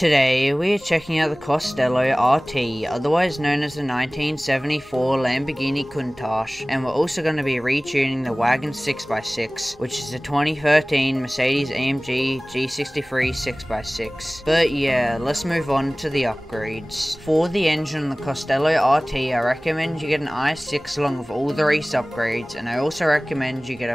Today, we are checking out the Costello RT, otherwise known as the 1974 Lamborghini Countach, and we're also going to be retuning the Wagen 6x6, which is a 2013 Mercedes-AMG G63 6x6. But yeah, let's move on to the upgrades. For the engine on the Costello RT, I recommend you get an i6 along with all the race upgrades, and I also recommend you get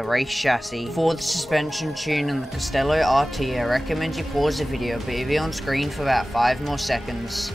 a race chassis. For the suspension tune on the Costello RT, I recommend you pause the video, but if you're on screen for about 5 more seconds.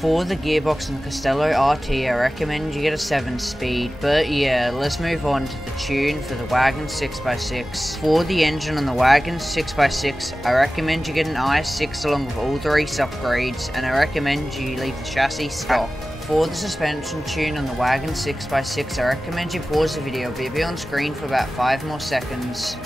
For the gearbox in the Costello RT, I recommend you get a 7 speed, but yeah, let's move on to the tune for the Wagen 6x6. For the engine on the Wagen 6x6, I recommend you get an i6 along with all the race upgrades, and I recommend you leave the chassis stock. For the suspension tune on the Wagen 6x6, I recommend you pause the video, but be on screen for about 5 more seconds.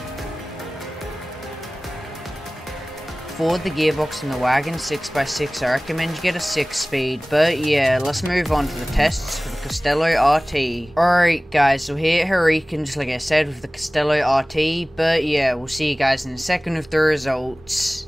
For the gearbox in the Wagen 6x6, I recommend you get a 6 speed, but yeah, let's move on to the tests for the Costello RT. Alright guys, so here at Hurricane, just like I said, with the Costello RT, but yeah, we'll see you guys in a second with the results.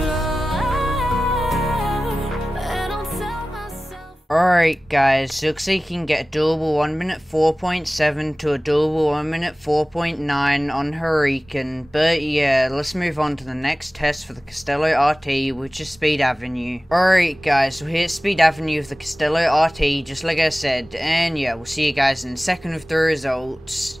Alright guys, looks like you can get a doable 1 minute 4.7 to a doable 1 minute 4.9 on Hurricane, but yeah, let's move on to the next test for the Costello RT, which is Speed Avenue. Alright guys, so here's Speed Avenue of the Costello RT, just like I said, and yeah, we'll see you guys in a second with the results.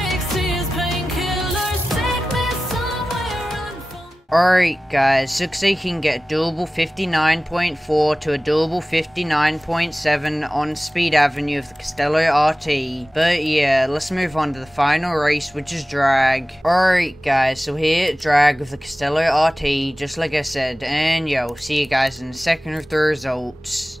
Alright guys, looks like you can get a doable 59.4 to a doable 59.7 on Speed Avenue of the Costello RT. But yeah, let's move on to the final race, which is drag. Alright guys, so here drag of the Costello RT, just like I said, and yeah, we'll see you guys in a second with the results.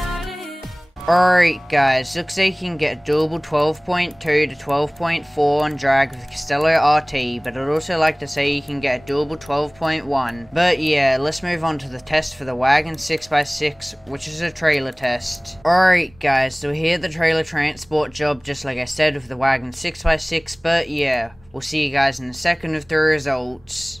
Alright guys, looks like you can get a doable 12.2 to 12.4 on drag with Costello RT, but I'd also like to say you can get a doable 12.1. But yeah, let's move on to the test for the Wagen 6x6, which is a trailer test. Alright guys, so here the trailer transport job, just like I said with the Wagen 6x6, but yeah, we'll see you guys in a second with the results.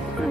Mm-hmm.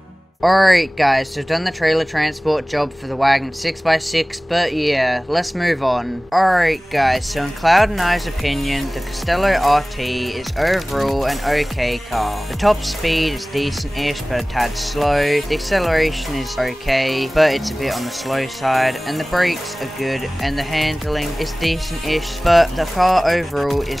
Alright guys, so I've done the trailer transport job for the Wagen 6x6, but yeah, let's move on. Alright guys, so in Cloud and I's opinion, the Costello RT is overall an okay car. The top speed is decent-ish, but a tad slow. The acceleration is okay, but it's a bit on the slow side. And the brakes are good, and the handling is decent-ish, but the car overall is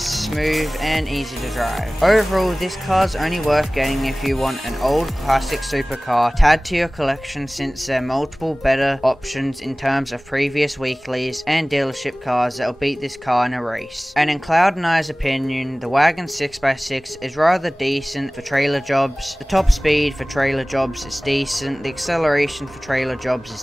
smooth and easy to drive. Overall, this car's only worth getting if you want an old classic supercar to add to your collection since there are multiple better options in terms of previous weeklies and dealership cars that'll beat this car in a race. And in Cloud and I's opinion, the Wagen 6x6 is rather decent for trailer jobs. The top speed for trailer jobs is decent, the acceleration for trailer jobs is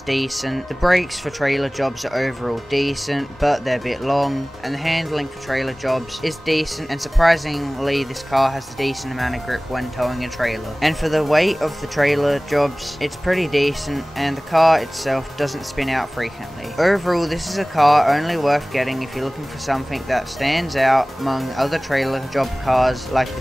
decent, the brakes for trailer jobs are overall decent, but they're a bit long, and the handling for trailer jobs is decent, and surprisingly this car has a decent amount of grip when towing a trailer. And for the weight of the trailer jobs, it's pretty decent, and the car itself doesn't spin out frequently. Overall, this is a car only worth getting if you're looking for something that stands out among other trailer job cars like the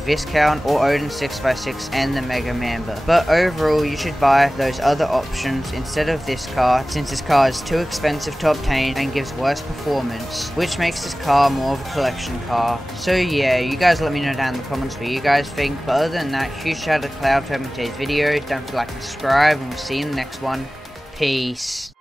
Viscount or Odin 6x6 and the Mega Mamba. But overall, you should buy those other options instead of this car since this car is too expensive to obtain and gives worse performance, which makes this car more of a collection car. So yeah, you guys let me know down in the comments what you guys think, but other than that, huge shout out to Cloud for today's video, don't forget to like and subscribe, and we'll see you in the next one. Peace.